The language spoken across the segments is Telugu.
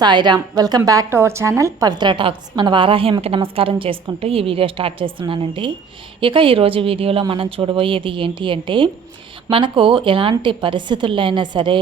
Sairam. Welcome back to our channel Pavitra talks. మన వారాహ్యమకి నమస్కారం చేసుకుంటూ ఈ వీడియో స్టార్ట్ చేస్తున్నానండి. ఇక ఈరోజు వీడియోలో మనం చూడబోయేది ఏంటి అంటే మనకు ఎలాంటి పరిస్థితుల్లో అయినా సరే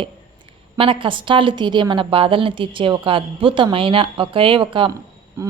మన కష్టాలు తీరే మన బాధల్ని తీర్చే ఒక అద్భుతమైన ఒకే ఒక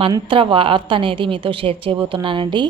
మంత్ర వార్త అనేది మీతో షేర్ చేయబోతున్నానండి.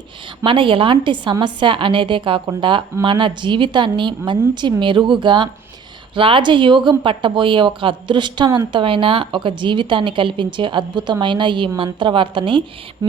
మన ఎలాంటి సమస్య అనేదే కాకుండా మన జీవితాన్ని మంచి మెరుగుగా రాజయోగం పట్టబోయే ఒక అదృష్టవంతమైన ఒక జీవితాన్ని కల్పించే అద్భుతమైన ఈ మంత్రవార్తని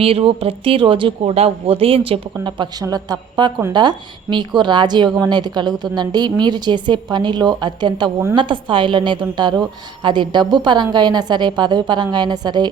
మీరు ప్రతిరోజు కూడా ఉదయం చెప్పుకున్న పక్షంలో తప్పకుండా మీకు రాజయోగం అనేది కలుగుతుందండి. మీరు చేసే పనిలో అత్యంత ఉన్నత స్థాయిలో అనేది ఉంటారు. అది డబ్బు పరంగా అయినా సరే పదవి పరంగా అయినా సరే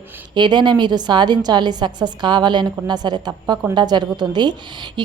ఏదైనా మీరు సాధించాలి సక్సెస్ కావాలి అనుకున్నా సరే తప్పకుండా జరుగుతుంది.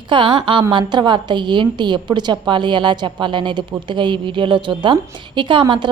ఇక ఆ మంత్రవార్త ఏంటి ఎప్పుడు చెప్పాలి ఎలా చెప్పాలి అనేది పూర్తిగా ఈ వీడియోలో చూద్దాం. ఇక ఆ మంత్ర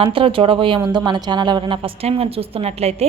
మంత్రం చూడబోయే ముందు మన ఛానల్ ఎవరైనా ఫస్ట్ టైం కానీ చూస్తున్నట్లయితే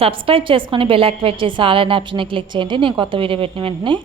సబ్స్క్రైబ్ చేసుకొని బెల్ యాక్టివేట్ చేసి ఆల్ అనే ఆప్షన్ని క్లిక్ చేయండి. నేను కొత్త వీడియో పెట్టిన వెంటనే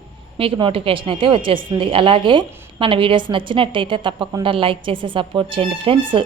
మీకు నోటిఫికేషన్ అయితే వచ్చేస్తుంది. అలాగే మన వీడియోస్ నచ్చినట్టయితే తప్పకుండా లైక్ చేసి సపోర్ట్ చేయండి ఫ్రెండ్స్.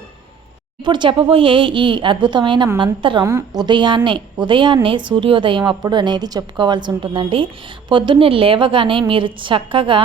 ఇప్పుడు చెప్పబోయే ఈ అద్భుతమైన మంత్రం ఉదయాన్నే ఉదయాన్నే సూర్యోదయం అప్పుడు అనేది చెప్పుకోవాల్సి ఉంటుందండి. పొద్దున్నే లేవగానే మీరు చక్కగా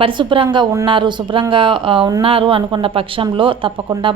పరిశుభ్రంగా ఉన్నారు శుభ్రంగా ఉన్నారు అనుకున్న పక్షంలో తప్పకుండా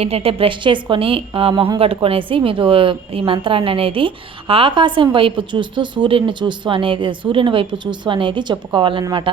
ఏంటంటే బ్రష్ చేసుకొని మొహం కట్టుకొనేసి మీరు ఈ మంత్రాన్ని అనేది ఆకాశం వైపు చూస్తూ సూర్యుడిని చూస్తూ అనేది సూర్యుని వైపు చూస్తూ అనేది చెప్పుకోవాలన్నమాట.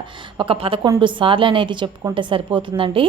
ఒక పదకొండు సార్లు అనేది చెప్పుకుంటే సరిపోతుందండి.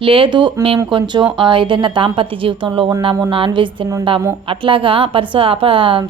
లేదు మేము కొంచెం ఏదైనా దాంపత్య జీవితంలో ఉన్నాము నాన్ వెజ్ తినుండాము అట్లాగా పరిశు అప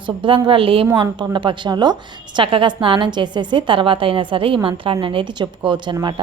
శుభ్రంగా లేము అనుకున్న పక్షంలో చక్కగా స్నానం చేసేసి తర్వాత అయినా సరే ఈ మంత్రాన్ని అనేది చెప్పుకోవచ్చు అనమాట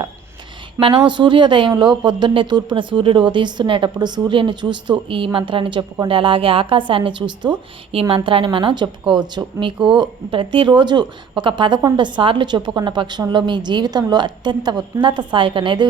మనం సూర్యోదయంలో పొద్దున్నే తూర్పున సూర్యుడు ఉదయిస్తునేటప్పుడు సూర్యుని చూస్తూ ఈ మంత్రాన్ని చెప్పుకోండి. అలాగే ఆకాశాన్ని చూస్తూ ఈ మంత్రాన్ని మనం చెప్పుకోవచ్చు. మీకు ప్రతిరోజు ఒక పదకొండు సార్లు చెప్పుకున్న పక్షంలో మీ జీవితంలో అత్యంత ఉన్నత స్థాయికి అనేది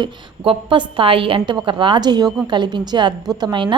గొప్ప స్థాయి అంటే ఒక రాజయోగం కల్పించే అద్భుతమైన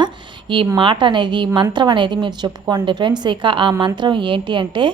ఈ మాట అనేది ఈ మంత్రం అనేది మీరు చెప్పుకోండి. ఫ్రెండ్స్ ఇక ఆ మంత్రం ఏంటి అంటే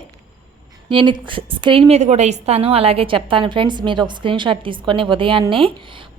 నేను స్క్రీన్ మీద కూడా ఇస్తాను అలాగే చెప్తాను. ఫ్రెండ్స్ మీరు ఒక స్క్రీన్ షాట్ తీసుకొని ఉదయాన్నే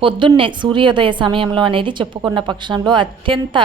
పొద్దున్నే సూర్యోదయ సమయంలో అనేది చెప్పుకున్న పక్షంలో అత్యంత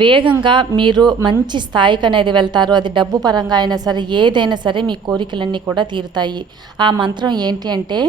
వేగంగా మీరు మంచి స్థాయికి అనేది వెళ్తారు. అది డబ్బు పరంగా అయినా సరే ఏదైనా సరే మీ కోరికలన్నీ కూడా తీరుతాయి. ఆ మంత్రం ఏంటి అంటే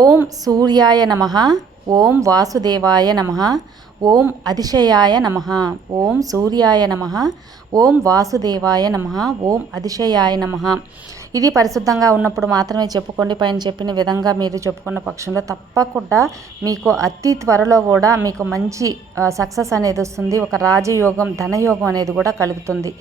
ఓం సూర్యాయ నమ ఓం వాసుదేవాయ నమ ఓం అతిశయాయ నమ ఓం సూర్యాయ నమ ఓం వాసుదేవాయ నమ ఓం అతిశయాయ నమ. ఇది పరిశుద్ధంగా ఉన్నప్పుడు మాత్రమే చెప్పుకోండి. పైన చెప్పిన విధంగా మీరు చెప్పుకున్న పక్షంలో తప్పకుండా మీకు అతి త్వరలో కూడా మీకు మంచి సక్సెస్ అనేది వస్తుంది. ఒక రాజయోగం ధనయోగం అనేది కూడా కలుగుతుంది.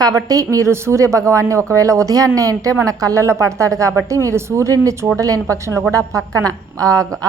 కాబట్టి మీరు సూర్య భగవాన్ని ఒకవేళ ఉదయాన్నే అంటే మన కళ్ళల్లో పడతాడు కాబట్టి మీరు సూర్యుడిని చూడలేని పక్షంలో కూడా పక్కన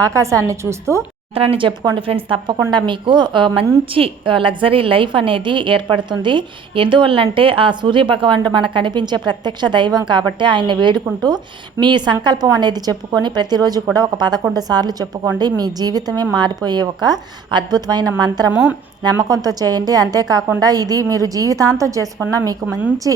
ఆకాశాన్ని చూస్తూ మంత్రాన్ని చెప్పుకోండి ఫ్రెండ్స్. తప్పకుండా మీకు మంచి లగ్జరీ లైఫ్ అనేది ఏర్పడుతుంది. ఎందువల్లంటే ఆ సూర్య భగవానుడు మనకు కనిపించే ప్రత్యక్ష దైవం కాబట్టి ఆయన్ని వేడుకుంటూ మీ సంకల్పం అనేది చెప్పుకొని ప్రతిరోజు కూడా ఒక పదకొండు సార్లు చెప్పుకోండి. మీ జీవితమే మారిపోయే ఒక అద్భుతమైన మంత్రము. నమ్మకంతో చేయండి. అంతేకాకుండా ఇది మీరు జీవితాంతం చేసుకున్న మీకు మంచి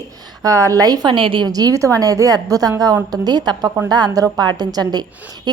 లైఫ్ అనేది జీవితం అనేది అద్భుతంగా ఉంటుంది. తప్పకుండా అందరూ పాటించండి.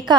ఇక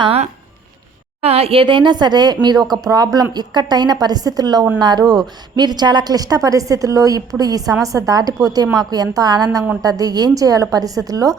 ఏదైనా సరే మీరు ఒక ప్రాబ్లం ఇక్కటైన పరిస్థితుల్లో ఉన్నారు. మీరు చాలా క్లిష్ట పరిస్థితుల్లో ఇప్పుడు ఈ సమస్య దాటిపోతే మాకు ఎంతో ఆనందంగా ఉంటుంది. ఏం చేయాలో పరిస్థితుల్లో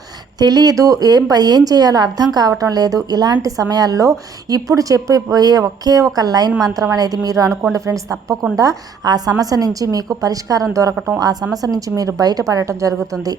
తెలియదు ఏం ఏం చేయాలో అర్థం కావటం లేదు. ఇలాంటి సమయాల్లో ఇప్పుడు చెప్పిపోయే ఒకే ఒక లైన్ మంత్రం అనేది మీరు అనుకోండి ఫ్రెండ్స్ తప్పకుండా ఆ సమస్య నుంచి మీకు పరిష్కారం దొరకటం ఆ సమస్య నుంచి మీరు బయటపడటం జరుగుతుంది.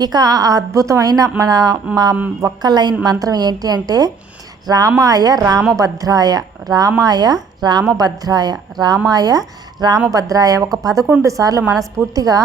ఇక ఆ అద్భుతమైన మన మా ఒక్క లైన్ మంత్రం ఏంటి అంటే రామాయ రామభద్రాయ రామాయ రామభద్రాయ రామాయ రామభద్రాయ ఒక పదకొండు సార్లు మనస్ఫూర్తిగా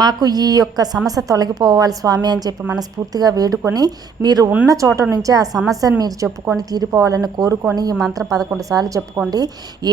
మాకు ఈ యొక్క సమస్య తొలగిపోవాలి స్వామి అని చెప్పి మనస్ఫూర్తిగా వేడుకొని మీరు ఉన్న చోట నుంచి ఆ సమస్యను మీరు చెప్పుకొని తీరిపోవాలని కోరుకొని ఈ మంత్రం పదకొండు సార్లు చెప్పుకోండి.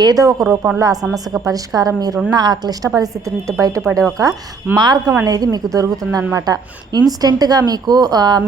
ఏదో ఒక రూపంలో ఆ సమస్యకు పరిష్కారం మీరున్న ఆ క్లిష్ట పరిస్థితి నుంచి బయటపడే ఒక మార్గం అనేది మీకు దొరుకుతుందనమాట ఇన్స్టెంట్గా మీకు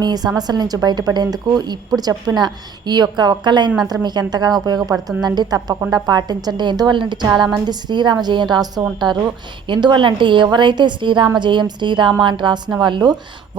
మీ సమస్యల నుంచి బయటపడేందుకు ఇప్పుడు చెప్పిన ఈ యొక్క ఒక్క లైన్ మంత్రం మీకు ఎంతగానో ఉపయోగపడుతుందండి. తప్పకుండా పాటించండి. ఎందువల్లంటే చాలామంది శ్రీరామ జయం రాస్తూ ఉంటారు. ఎందువల్లంటే ఎవరైతే శ్రీరామ జయం శ్రీరామ అని రాసిన వాళ్ళు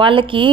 వాళ్ళకి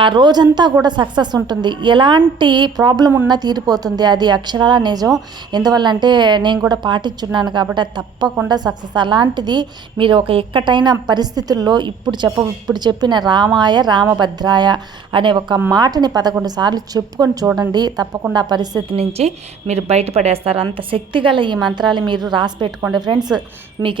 ఆ రోజంతా కూడా సక్సెస్ ఉంటుంది. ఎలాంటి ప్రాబ్లం ఉన్నా తీరిపోతుంది. అది అక్షరాల నిజం. ఎందువల్లంటే నేను కూడా పాటించున్నాను కాబట్టి అది తప్పకుండా సక్సెస్. అలాంటిది మీరు ఒక ఎక్కటైన పరిస్థితుల్లో ఇప్పుడు చెప్ప ఇప్పుడు చెప్పిన రామాయ రామభద్రాయ అనే ఒక మాటని పదకొండు సార్లు చెప్పుకొని చూడండి. తప్పకుండా ఆ పరిస్థితి నుంచి మీరు బయటపడేస్తారు. అంత శక్తి గల ఈ మంత్రాలు మీరు రాసి పెట్టుకోండి ఫ్రెండ్స్. మీకు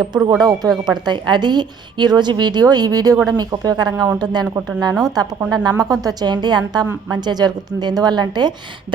ఎప్పుడు కూడా ఉపయోగపడతాయి. అది ఈరోజు వీడియో. ఈ వీడియో కూడా మీకు ఉపయోగకరంగా ఉంటుంది అనుకుంటున్నాను. తప్పకుండా నమ్మకంతో చేయండి అంతా మంచిగా జరుగుతుంది. ఎందువల్లంటే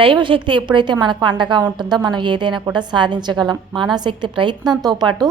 దైవశక్తి ఎప్పుడైతే మనకు అండగా ఉంటుందో మనం ఏదైనా కూడా సాధించగలం. మానవశక్తి ప్రయత్నంతో పాటు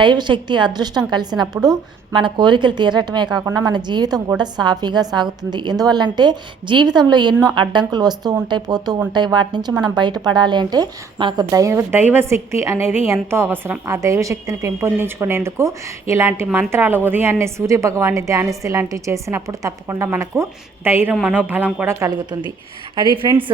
దైవశక్తి అదృష్టం కలిసినప్పుడు మన కోరికలు తీరటమే కాకుండా మన జీవితం కూడా సాఫీగా సాగుతుంది. ఎందువల్లంటే జీవితంలో ఎన్నో అడ్డంకులు వస్తూ ఉంటాయి పోతూ ఉంటాయి. వాటి నుంచి మనం బయటపడాలి అంటే మనకు దైవ దైవశక్తి అనేది ఎంతో అవసరం. ఆ దైవశక్తిని పెంపొందించుకునేందుకు ఇలాంటి మంత్రాలు ఉదయాన్నే సూర్య భగవాన్ని ధ్యానిస్తే ఇలాంటివి చేసినప్పుడు తప్పకుండా మనకు ధైర్యం మనోబలం కూడా కలుగుతుంది. అది ఫ్రెండ్స్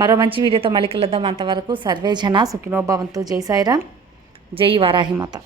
మరో మంచి వీడియోతో మళ్ళీ కలుద్దాం. అంతవరకు సర్వేజన సుఖినోభవంతు జై సాయిరామ్. జై వారాహిమాత.